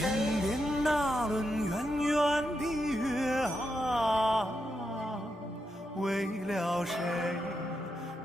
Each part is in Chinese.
天边那轮圆圆的月啊，为了谁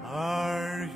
而圆？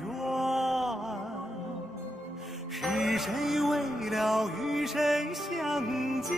是谁为了与谁相见？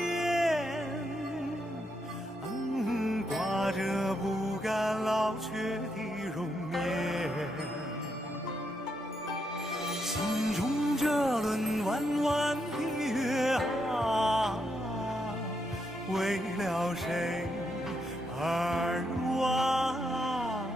嗯，挂着不敢老去的。谁而忘？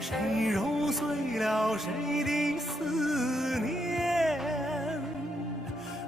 谁揉碎了谁的思念？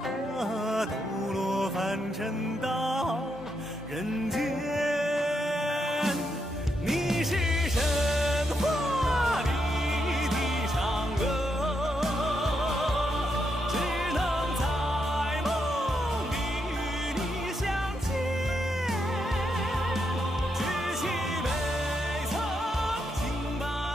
啊，抖落凡尘到人间。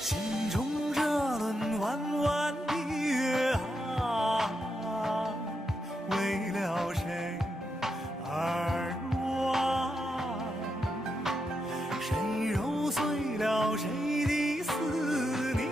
心中这轮弯弯的月啊，为了谁而弯？谁揉碎了谁的思念？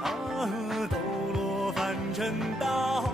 啊，抖落凡尘到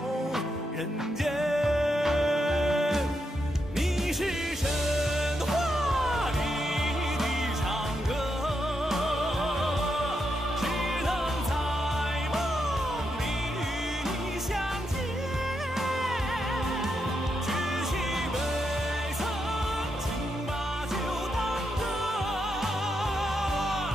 人间。你是谁？